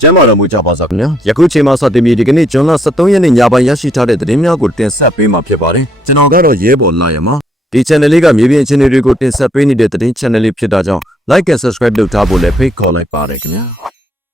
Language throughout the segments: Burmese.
ကျမ်းမာတော်မူကြပါစားခင်ဗျာယခုချိန်မှစတင်ပြီးဒီကနေ့ဇွန်လ23ရက်နေ့ညပိုင်းရရှိထားတဲ့သတင်းများကိုတင်ဆက်ပေးမှာဖြစ်ပါတယ်ကျွန်တော်ကတော့ရဲဘော်လာရမှာဒီ channel လေးကမြေပြင်အခြေအနေတွေကိုတင်ဆက်ပေးနေတဲ့သတင်း channel လေးဖြစ်တာကြောင့် like and subscribe လုပ်ထားဖို့လည်းဖိတ်ခေါ်လိုက်ပါတယ်ခင်ဗျာ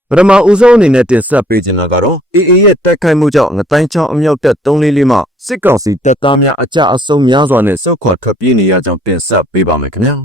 ပထမဦးဆုံးအနေနဲ့တင်ဆက်ပေးချင်တာကတော့ AA ရဲ့တိုက်ခိုက်မှုကြောင့်ငတိုင်းချောင်းအမြောက်တက်344မှစစ်ကောင်စီတပ်သားများအကြအဆုံးများစွာနဲ့စုခွာထွက်ပြေးနေရကြောင်းတင်ဆက်ပေးပါမယ်ခင်ဗျာ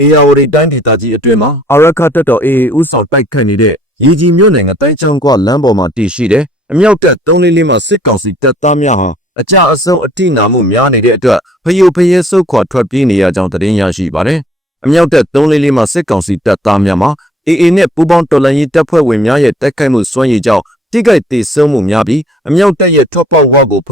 အေယာဝတီတိုင်းဒေသကြီးအတွင်းမှာအာရခတက်တော် AA ဥဆောင်တိုက်ခိုက်နေတဲ့ ရည်ကြီးမြို့နယ်ငတိုင်းချောင်းကလမ်းပေါ်မှာတည်ရှိတယ်။အမြောက်တက်344မှာစစ်ကောင်စီတပ်သားများဟာအကြအဆုံးအထိနာမှုများနေတဲ့အတွက်ဖယိုဖယဲဆုတ်ခွာထွက်ပြေးနေရကြောင်းသတင်းရရှိပါတယ်။အမြောက်တက်344မှာစစ်ကောင်စီတပ်သားများမှာ AA နဲ့ပူးပေါင်းတော်လှန်ရေးတပ်ဖွဲ့ဝင်များရဲ့တိုက်ခိုက်မှုစွမ်းရည်ကြောင့်တိကျတည်ဆုံမှုများပြီးအမြောက်တက်ရဲ့ထွက်ပေါက်ဝါကိုဖ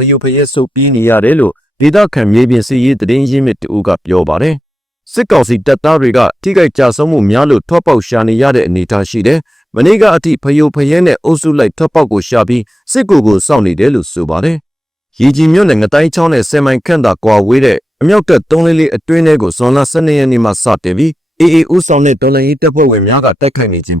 ယိုဖယဲဆုတ်ပြေးနေရတယ်လို့ဒေသခံမြေပြင်စီရေးသတင်းရင်းမြစ်တူကပြောပါတယ်။စစ်ကောင်စီတပ်သားတွေကထိခိုက်ကြဆုံးမှုများလို့ထွက်ပေါက်ရှာနေရတဲ့အနေအထားရှိတယ်။ မနေ့ကအထိဖယိုဖယဲနဲ့အုပ်စုလိုက်ထွက်ပေါက်ကိုရှာပြီးစစ်ကူကိုစောင့်နေတယ်လို့ဆိုပါတယ်။ရီကြီးမြို့နယ်ငတိုင်းချောင်းနဲ့ဆယ်မိုင်ခန့်သာကွာဝေးတဲ့အမြောက်တပ်344အတွင်းထဲကိုဇွန်လ12ရက်နေ့မှစတင်ပြီးအေအေဦးဆောင်တဲ့တော်လှန်ရေးတပ်ဖွဲ့ဝင်များကတိုက်ခိုက်နေခြင်း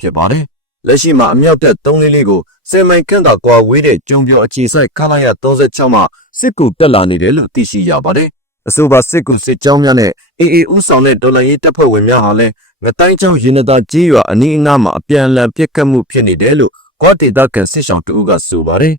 ဖြစ်ပါတယ်။လက်ရှိမှာအမြောက်တပ်344ကိုဆယ်မိုင်ခန့်သာကွာဝေးတဲ့ကျုံပြောအခြေစိုက်ခလာရ36မှစစ်ကူတက်လာနေတယ်လို့သိရှိရပါတယ်။အဆိုပါစစ်ကူစစ်ကြောင်းများနဲ့အေအေဦးဆောင်တဲ့ဒေါ်လာရေးတပ်ဖွဲ့ဝင်များဟာလည်း ငတိုင်းချောင်းရင်နတာကြီးရွာအနီးအနားမှာအပြန်အလှန်ပစ်ခတ်မှုဖြစ်နေတယ်လို့ကောတေတာကန်စစ်ဆောင်တူကဆိုပါတယ်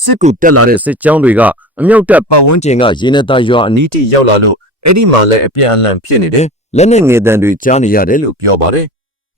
စစ်ကူတက်လာတဲ့စစ်ကြောင်းတွေကအမြောက်တပ်ပတ်ဝန်းကျင်ကရင်နတာရွာအနီးထိရောက်လာလို့အဲ့ဒီမှာလည်းအပြန်အလှန်ဖြစ်နေတယ်လက်နဲ့ငယ်တန်တွေကြားနေရတယ်လို့ပြောပါတယ်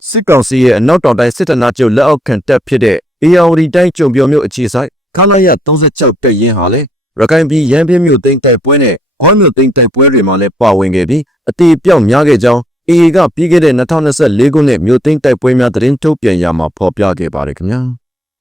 စစ်ကောင်စီရဲ့အနောက်တောင်တိုင်းစစ်တနာချုပ်လက်အောက်ခံတပ်ဖြစ်တဲ့အေယာဝတီတိုင်းကျုံပြော်မြို့အခြေဆိုင်ခလာရ36တပ်ရင်းဟာလည်းရခိုင်ပြည်ရန်ပြင်းမြို့သိမ်းတိုက်ပွဲနဲ့ခွမ်းမြို့သိမ်းတိုက်ပွဲတွေမှာလည်းပါဝင်ခဲ့ပြီးအတေပြောက်များခဲ့ကြောင်း AA ကပြီးခဲ့တဲ့2024ခုနှစ်မြို့သိမ်းတိုက်ပွဲများသတင်းထုတ်ပြန်ရမှာဖော်ပြခဲ့ပါတယ်ခင်ဗျာ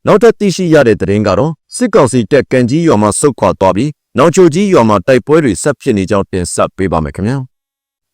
နောက်ထပ်သိရှိရတဲ့သတင်းကတော့စစ်ကောင်စီတပ်ကန်ကြီးရွာမှာစုတ်ခွာသွားပြီးနောင်ချိုကြီးရွာမှာတိုက်ပွဲတွေဆက်ဖြစ်နေကြောင်းတင်ဆက်ပေးပါမယ်ခင်ဗျာ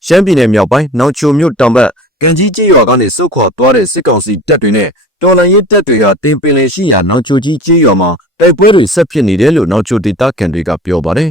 ရှမ်းပြည်နယ်မြောက်ပိုင်းနောင်ချိုမြို့တောင်ဘက်ကန်ကြီးကြီးရွာကနေစုတ်ခွာသွားတဲ့စစ်ကောင်စီတပ်တွေနဲ့တော်လန်ရေးတပ်တွေဟာတင်ပင်လယ်ရှိရာနောင်ချိုကြီးကြီးရွာမှာတိုက်ပွဲတွေဆက်ဖြစ်နေတယ်လို့နောင်ချိုဒေသခံတွေကပြောပါတယ်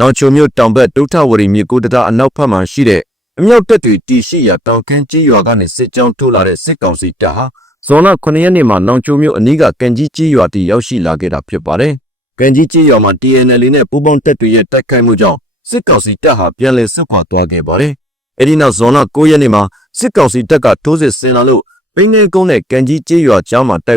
နောက်ချုံမြို့တောင်ဘက်ဒုထဝရီမြို့ကိုတတာအနောက်ဘက်မှာရှိတဲ့ အမြောက်တပ်တွေတီရှိရာတောင်ကန်းကြီးရွာကနေစစ်ကြောင်းထိုးလာတဲ့စစ်ကောင်စီတပ်ဟာဇွန်လ9ရက်နေ့မှာနောင်ချိုမြို့အနီးကကန်ကြီးကြီးရွာတီရောက်ရှိလာခဲ့တာဖြစ်ပါတယ်။ကန်ကြီးကြီးရွာမှာ TNL နဲ့ပူးပေါင်းတပ်တွေရဲ့တိုက်ခိုက်မှုကြောင့်စစ်ကောင်စီတပ်ဟာပြန်လည်ဆုတ်ခွာသွားခဲ့ပါတယ်။အဲဒီနောက်ဇွန်လ9ရက်နေ့မှာစစ်ကောင်စီတပ်ကထိုးစစ်ဆင်လာလို့ပင်းငယ်ကုန်းနဲ့ကန်ကြီးကြီးရွာကြားမှာတို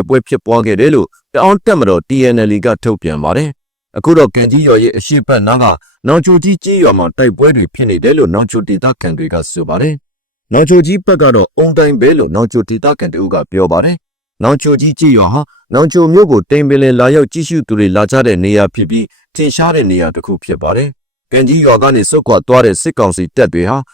က်ပွဲဖြစ်ပွားခဲ့တယ်လို့တအောင်းတပ်မတော် TNL ကထုတ်ပြန်ပါတယ်။အခုတော့ကန်ကြီးရွာရဲ့အရှိတ်ဘက်နားက နောင်ချိုကြီးကြီးရွာမှာတိုက်ပွဲတွေဖြစ်နေတယ်လို့နောင်ချိုဒေသခံတွေကဆိုပါတယ်။နောင်ချိုကြီးဘက်ကတော့အုံတိုင်းပဲလို့နောင်ချိုဒေသခံတို့ကပြောပါတယ်။နောင်ချိုကြီးကြီးရွာဟာနောင်ချိုမြို့ကိုတိမ်ပင်လယ်လာရောက်ကြည့်ရှုသူတွေလာကြတဲ့နေရာဖြစ်ပြီးထင်ရှားတဲ့နေရာတစ်ခုဖြစ်ပါတယ်။ကန်ကြီးရွာကနေစုတ်ခွာသွားတဲ့စစ်ကောင်စီတပ်တွေဟာ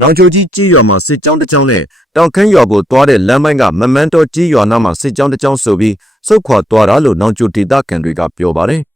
နောင်ချိုကြီးကြီးရွာမှာစစ်ကြောင်းတစ်ကြောင်းနဲ့တောင်ခမ်းရွာကိုသွားတဲ့လမ်းပိုင်းကမမန်းတော်ကြီးရွာနားမှာစစ်ကြောင်းတစ်ကြောင်းဆိုပြီးစုတ်ခွာသွားတာလို့နောင်ချိုဒေသခံတွေကပြောပါတယ်။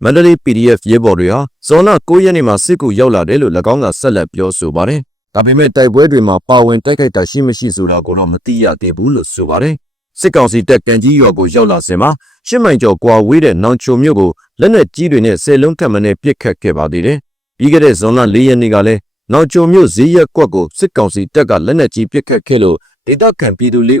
မန္တလေး PDF ရဲဘော်တွေဟာဇွန်လ9ရက်နေ့မှာစစ်ကူရောက်လာတယ်လို့၎င်းကဆက်လက်ပြောဆိုပါတယ်။ဒါပေမဲ့တိုက်ပွဲတွေမှာပါဝင်တိုက်ခိုက်တာရှိမရှိဆိုတာကိုတော့မသိရသေးဘူးလို့ဆိုပါတယ်။စစ်ကောင်စီတပ်ကန်ကြီးရွာကိုရောက်လာစဉ်မှာရှစ်မိုင်ကျော်ကွာဝေးတဲ့နောင်ချိုမြို့ကိုလက်နက်ကြီးတွေနဲ့ဆယ်လုံးထပ်မံနဲ့ပစ်ခတ်ခဲ့ပါသေးတယ်။ပြီးခဲ့တဲ့ဇွန်လ4ရက်နေ့ကလည်းနောင်ချိုမြို့ဈေးရက်ကွက်ကိုစစ်ကောင်စီတပ်ကလက်နက်ကြီးပစ်ခတ်ခဲ့လို့ဒေသခံပြည်သူလေး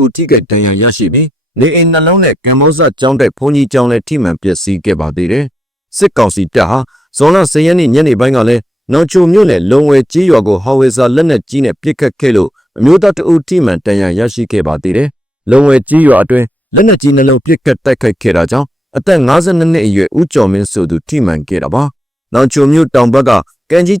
ဦးထိခိုက်ဒဏ်ရာရရှိပြီးနေအိမ်နှလုံးနဲ့ကံမောဇကျောင်းတိုက်ဘုံကြီးကျောင်းလည်းထိမှန်ပျက်စီးခဲ့ပါသေးတယ်။ စစ်ကောင်စီတပ်ဟာဇွန်လ10ရက်နေ့ညနေပိုင်းကလည်းနောင်ချိုမြို့နယ်လုံဝဲကြီးရွာကိုဟော်ဝေဇာလက်နက်ကြီးနဲ့ပစ်ခတ်ခဲ့လို့အမျိုးသားတအုပ်ထိမှန်တန်ရာရရှိခဲ့ပါသေးတယ်။လုံဝဲကြီးရွာအတွင်းလက်နက်ကြီးနှလုံးပစ်ခတ်တိုက်ခိုက်ခဲ့တာကြောင့်အသက်52နှစ်အရွယ်ဦးကျော်မင်းဆိုသူထိမှန်ခဲ့တာပါ။နောင်ချိုမြို့တောင်ဘက်ကကန်ကြီး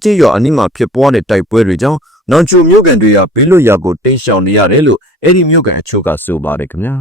ကြီးရွာအနီးမှာဖြစ်ပွားတဲ့တိုက်ပွဲတွေကြောင့်နောင်ချိုမြို့ကန်တွေဟာဘေးလွတ်ရာကိုတိမ်းရှောင်နေရတယ်လို့အဲ့ဒီမြို့ကန်အချို့ကဆိုပါတယ်ခင်ဗျာ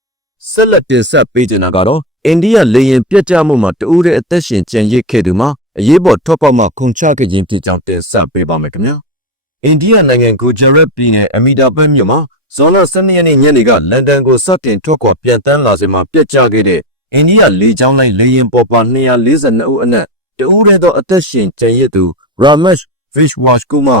။ဆက်လက်တင်ဆက်ပေးကြတာကတော့ အိန္ဒိယလေရင်ပြတ်ကျမှုမှာတဦးတဲ့အသက်ရှင်ကျန်ရစ်ခဲ့သူမှာအရေးပေါ်ထွက်ပေါက်မှခုန်ချခဲ့ခြင်းဖြစ်ကြောင်းတင်ဆက်ပေးပါမယ်ခင်ဗျာ။အိန္ဒိယနိုင်ငံဂူဂျာရတ်ပြည်နယ်အမီတာဘတ်မြို့မှာဇွန်လ12ရက်နေ့ညနေကလန်ဒန်ကိုစတင်ထွက်ခွာပြန်တန်းလာစဉ်မှာပြတ်ကျခဲ့တဲ့အိန္ဒိယလေကြောင်းလိုင်းလေရင်ပေါ်ပါ242ဦးအနက်တဦးတည်းသောအသက်ရှင်ကျန်ရစ်သူ Ramesh Vishwash Kumar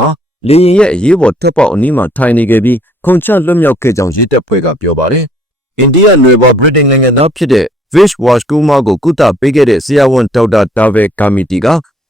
ဟာလေရင်ရဲ့အရေးပေါ်ထွက်ပေါက်အနီးမှာထိုင်နေခဲ့ပြီးခုန်ချလွတ်မြောက်ခဲ့ကြောင်းရစ်တပ်ဖွဲ့ကပြောပါတယ်။အိန္ဒိယနွယ်ဘဗြိတိန်နိုင်ငံသားဖြစ်တဲ့ Vish Washkuma ကိုကုသပေးခဲ့တဲ့ဆရာဝန်ဒေါက်တာတာဗယ်ကာမီတီက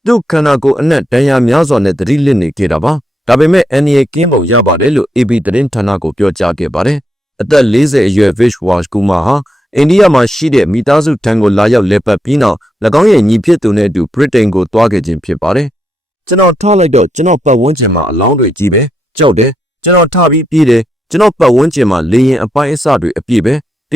သူ့ခန္ဓာကိုယ်အနက်ဒဏ်ရာများစွာနဲ့သတိလစ်နေခဲ့တာပါ။ဒါပေမဲ့အန်ရီကင်းပုံရပါတယ်လို့ AB သတင်းဌာနကိုပြောကြားခဲ့ပါတယ်။အသက်40အရွယ် Vish Washkuma ဟာအိန္ဒိယမှာရှိတဲ့မိသားစုထံကိုလာရောက်လဲပတ်ပြီးနောက်၎င်းရဲ့ညီဖြစ်သူနဲ့အတူဗြိတိန်ကိုသွားခဲ့ခြင်းဖြစ်ပါတယ်။ကျွန်တော်ထားလိုက်တော့ကျွန်တော်ပတ်ဝန်းကျင်မှာအလောင်းတွေကြီးပဲကြောက်တယ်ကျွန်တော်ထားပြီးပြေးတယ်ကျွန်တော်ပတ်ဝန်းကျင်မှာလေရင်အပိုင်းအစတွေအပြည့်ပဲ တ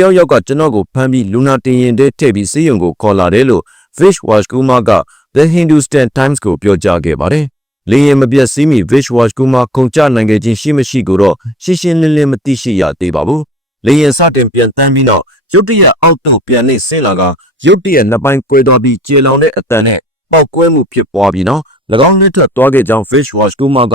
ယောက်ယောက်ကကျွန်တော်ကိုဖမ်းပြီးလူနာတင်ရင်တဲ့ထည့်ပြီးစေယုံကိုခေါ်လာတယ်လို့ Vish Washkumar က The Hindustan Times ကိုပြောကြားခဲ့ပါတယ်။လေရင်မပြတ်စည်းမီ Vish Washkumar ခုံချနိုင်ခဲ့ခြင်းရှိမရှိကိုတော့ရှင်းရှင်းလင်းလင်းမသိရှိရသေးပါဘူး။လေရင်စတင်ပြန်တန်းပြီးနောက်ရုတ်တရက်အောက်တော့ပြန်နေဆင်းလာကရုတ်တရက်နှစ်ပိုင်းကွဲသွားပြီးကျေလောင်တဲ့အတန်နဲ့ပေါက်ကွဲမှုဖြစ်ပွားပြီးနောက်၎င်းလက်ထပ်သွားခဲ့ကြောင်း Fish Watch ကူမာက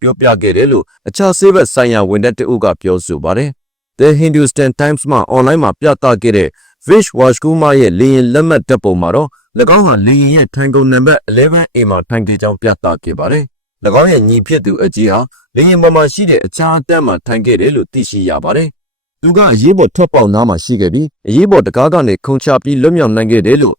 ပြောပြခဲ့တယ်လို့အခြားဆေးဘက်ဆိုင်ရာဝန်ထမ်းတအုပ်ကပြောဆိုပါတယ်။ The Hindustan Times မှာ online မှာပြသခဲ့တဲ့ Fish Watch ကူမာရဲ့လေရင်လက်မှတ်တပ်ပုံမှာတော့၎င်းဟာလေရင်ရဲ့ထိုင်ကုန်နံပါတ် 11A မှာထိုင်ခဲ့ကြောင်းပြသခဲ့ပါတယ်။၎င်းရဲ့ညီဖြစ်သူအကြီးဟာလေရင်ပေါ်မှာရှိတဲ့အခြားအတန်းမှာထိုင်ခဲ့တယ်လို့သိရှိရပါတယ်။သူကအရေးပေါ်ထွက်ပေါက်နားမှာရှိခဲ့ပြီးအရေးပေါ်တကားကနေခုန်ချပြီးလွတ်မြောက်နိုင်ခဲ့တယ်လို့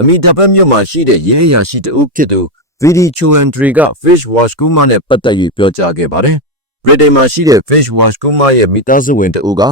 အမီတပတ်မြို့မှာရှိတဲ့ရဲရရှိတအုပ်ဖြစ်သူ VD Chuandri က Fish Wash Kuma နဲ့ပတ်သက်၍ပြောကြားခဲ့ပါတယ်။ Britain မှာရှိတဲ့ Fish Wash Kuma ရဲ့မိသားစုဝင်တအုပ်က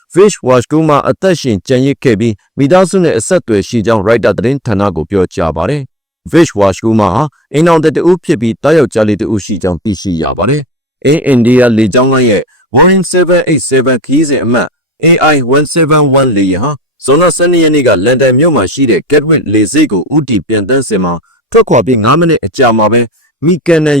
Fish Wash Kuma အသက်ရှင်ကျန်ရစ်ခဲ့ပြီးမိသားစုနဲ့အဆက်အသွယ်ရှိကြောင်း Writer သတင်းဌာနကိုပြောကြားပါတယ်။ Fish Wash Kuma ဟာအိမ်အောင်တဲ့တအုပ်ဖြစ်ပြီးတားယောက်ကြားလေးတအုပ်ရှိကြောင်းသိရှိရပါတယ်။ Air India လေကြောင်းလိုင်းရဲ့ Boeing 787ခီးစဉ်အမှတ် AI 171လေယာဉ်ဟာဇွန်လ12ရက်နေ့ကလန်ဒန်မြို့မှာရှိတဲ့ Gatwick လေဆိပ်ကိုဥတီပြန်တန်းစင်မှာထွက်ခွာပြီး9မိနစ်အကြာမှာပဲ မိကန်နန်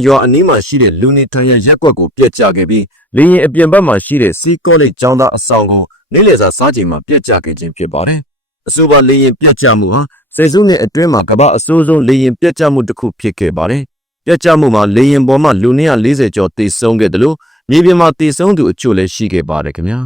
ရွာအနီးမှာရှိတဲ့လူနေထိုင်ရာရက်ကွက်ကိုပြက်ကျခဲ့ပြီးလေရင်အပြင်ဘက်မှာရှိတဲ့စီကောလိပ်ကျောင်းသားအဆောင်ကိုနေ့လည်စာစားချိန်မှာပြက်ကျခဲ့ခြင်းဖြစ်ပါတယ်။အဆိုပါလေရင်ပြက်ကျမှုဟာစေစုနှစ်အတွင်းမှာကမ္ဘာအဆိုးဆုံးလေရင်ပြက်ကျမှုတစ်ခုဖြစ်ခဲ့ပါတယ်။ပြက်ကျမှုမှာလေရင်ပေါ်မှာလူ240ကျော်သေဆုံးခဲ့တယ်လို့မြေပြင်မှာသေဆုံးသူအချို့လည်းရှိခဲ့ပါတယ်ခင်ဗျာ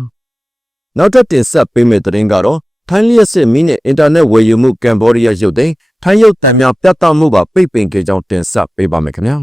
။နောက်ထပ်တင်ဆက်ပေးမယ့်သတင်းကတော့ထိုင်းလျက်စစ်မီးနဲ့အင်တာနက်ဝယ်ယူမှုကမ်ဘောဒီးယားရုပ်သိမ်း ထိုင်းရုပ်တံများပြတ်တောက်မှုပါပိတ်ပင်ခဲ့ကြောင်းတင်ဆက်ပေးပါမယ်ခင်ဗျာ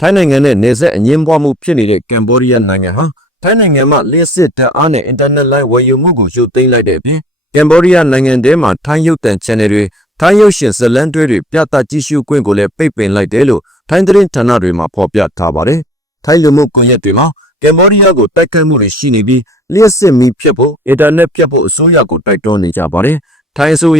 ထိုင်းနိုင်ငံနဲ့နေဆက်အငင်းပွားမှုဖြစ်နေတဲ့ကမ်ဘောဒီးယားနိုင်ငံဟာထိုင်းနိုင်ငံမှာလျက်စစ်တပ်အားနဲ့အင်တာနက်လိုင်းဝယ်ယူမှုကိုရုပ်သိမ်းလိုက်တဲ့အပြင်ကမ်ဘောဒီးယားနိုင်ငံထဲမှာထိုင်းရုပ်တံ channel တွေထိုင်းရုပ်ရှင်ဇာတ်လမ်းတွေပြသကြည့်ရှုခွင့်ကိုလည်းပိတ်ပင်လိုက်တယ်လို့ထိုင်းသတင်းဌာနတွေမှာဖော်ပြထားပါတယ်ထိုင်းလူမှုကွန်ရက်တွေမှာကမ်ဘောဒီးယားကိုတိုက်ခိုက်မှုတွေရှိနေပြီးလျှက်စစ်မီးဖြတ်ဖို့အင်တာနက်ဖြတ်ဖို့အစိုးရကိုတိုက်တွန်းနေကြပါတယ်။ ထိုင်းအစိုး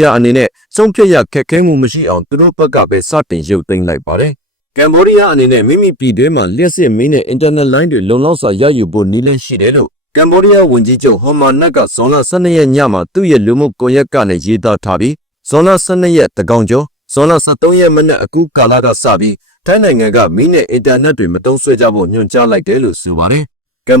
ရအနေနဲ့ဆုံးဖြတ်ရခက်ခဲမှုမရှိအောင်သူတို့ဘက်ကပဲစတင်ရုပ်သိမ်းလိုက်ပါတယ်။ကမ်ဘောဒီးယားအနေနဲ့မိမိပြည်တွင်းမှာလျှက်စစ်မီးနဲ့အင်တာနက်လိုင်းတွေလုံလောက်စွာရယူဖို့နည်းလမ်းရှိတယ်လို့ကမ်ဘောဒီးယားဝန်ကြီးချုပ်ဟွန်မာနက်ကဇွန်လ12ရက်ညမှာသူ့ရဲ့လူမှုကွန်ရက်ကနေရေးသားထားပြီးဇွန်လ12ရက်တကောင်ကျော်ဇွန်လ13ရက်မနက်အကူကာလကစပြီးထိုင်းနိုင်ငံကမီးနဲ့အင်တာနက်တွေမတုံးဆွဲကြဖို့ညွှန်ကြားလိုက်တယ်လို့ဆိုပါတယ်။ကမ်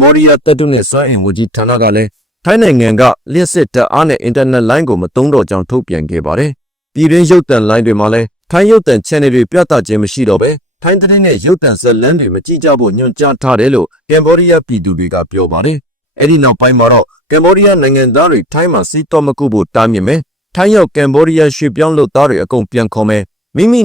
ဘောဒီးယားတပ်တုနဲ့စွမ်းအင်ဝန်ကြီးဌာနကလည်း ထိုင်းနိုင်ငံကလျှက်စစ်တပ်အားနဲ့အင်တာနက်လိုင်းကိုမတုံးတော့ကြောင်းထုတ်ပြန်ခဲ့ပါတယ်။ပြည်တွင်းရုပ်သံလိုင်းတွေမှာလည်းထိုင်းရုပ်သံ channel တွေပြသခြင်းမရှိတော့ဘဲထိုင်းသတင်းနဲ့ရုပ်သံဇာတ်လမ်းတွေမကြည့်ကြဖို့ညွှန်ကြားထားတယ်လို့ကမ်ဘောဒီးယားပြည်သူတွေကပြောပါတယ်။အဲ့ဒီနောက်ပိုင်းမှာတော့ကမ်ဘောဒီးယားနိုင်ငံသားတွေထိုင်းမှာစီးတော့မကုဖို့တားမြစ်မယ်။ထိုင်းရောက်ကမ်ဘောဒီးယားရွှေ့ပြောင်းလုပ်သားတွေအကုန်ပြန်ခေါ်မယ်။မိမိ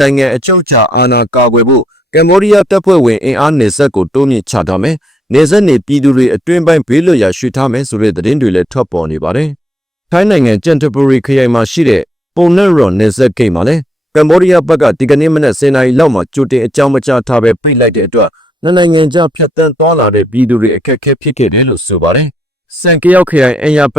နိုင်ငံအချုပ်အခြာအာဏာကာကွယ်ဖို့ကမ်ဘောဒီးယားတပ်ဖွဲ့ဝင်အင်အားနေဆက်ကိုတိုးမြင့်ချထားမယ်။ နေဆက်နေပြည်သူတွေအတွင်းပိုင်းဘေးလွတ်ရာရွှေ့ထားမယ်ဆိုတဲ့သတင်းတွေလည်းထွက်ပေါ်နေပါတယ်။ထိုင်းနိုင်ငံကျန်တပူရီခရိုင်မှာရှိတဲ့ပုံနက်ရော်နေဆက်ဂိတ်မှာလည်းကမ်ဘောဒီးယားဘက်ကဒီကနေ့မနက်10:00နာရီလောက်မှာကြိုတင်အကြောင်းမကြားထားပဲပိတ်လိုက်တဲ့အတွက်နှစ်နိုင်ငံကြားဖြတ်တန်းသွားလာတဲ့ပြည်သူတွေအခက်အခဲဖြစ်ခဲ့တယ်လို့ဆိုပါတယ်။စံကရောက်ခရိုင်အင်ယာပ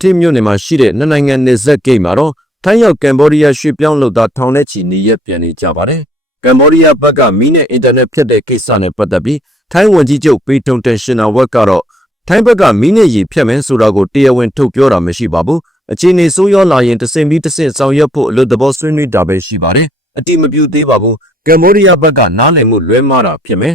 တိမြို့နယ်မှာရှိတဲ့နှစ်နိုင်ငံနေဆက်ဂိတ်မှာတော့ထိုင်းရောက်ကမ်ဘောဒီးယားရွှေ့ပြောင်းလုပ်သားထောင်နဲ့ချီနေရပြန်နေကြပါတယ်။ကမ်ဘောဒီးယားဘက်ကမီးနဲ့အင်တာနက်ဖြတ်တဲ့ကိစ္စနဲ့ပတ်သက်ပြီး ထိုင်းဝန်ကြီးချုပ်ပေတုံတန်ရှင်နာဝက်ကတော့ထိုင်းဘက်ကမီးနဲ့ရေဖြတ်မယ်ဆိုတာကိုတရားဝင်ထုတ်ပြောတာမရှိပါဘူး။အခြေအနေဆိုးရွားလာရင်တဆင့်ပြီးတဆင့်ဆောင်ရွက်ဖို့အလို့သဘောဆွေးနွေးတာပဲရှိပါတယ်။အတိမပြုသေးပါဘူး။ကမ်ဘောဒီးယားဘက်ကနားလည်မှုလွဲမှားတာဖြစ်မယ်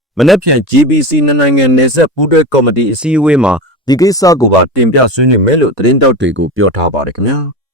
။မနေ့ပြန် GBC နှစ်နိုင်ငံနယ်စပ်ပူးတွဲကော်မတီအစည်းအဝေးမှာဒီကိစ္စကိုပါတင်ပြဆွေးနွေးမယ်လို့သတင်းတောက်တွေကိုပြောထားပါတယ်ခင်ဗျာ။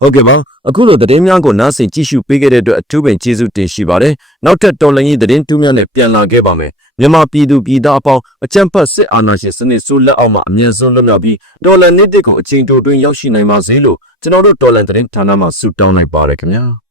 ဟုတ်ကဲ့ပါအခုလိုသတင်းများကိုနားဆင်ကြည့်ရှုပေးခဲ့တဲ့အတွက်အထူးပင်ကျေးဇူးတင်ရှိပါတယ်နောက်ထပ်တော်လှန်ရေးသတင်းတူးများနဲ့ပြန်လာခဲ့ပါမယ် မြန်မာပြည်သူပြည်သားအပေါင်းအကြံဖတ်စစ်အာဏာရှင်စနစ်ဆိုးလက်အောက်မှာအမြင့်ဆုံးလွတ်မြောက်ပြီးတော်လှန်နေ့တစ်ကိုအချိန်တိုတွင်ရောက်ရှိနိုင်ပါစေလို့ကျွန်တော်တို့တော်လှန်သတင်းဌာနမှဆုတောင်းလိုက်ပါတယ်ခင်ဗျာ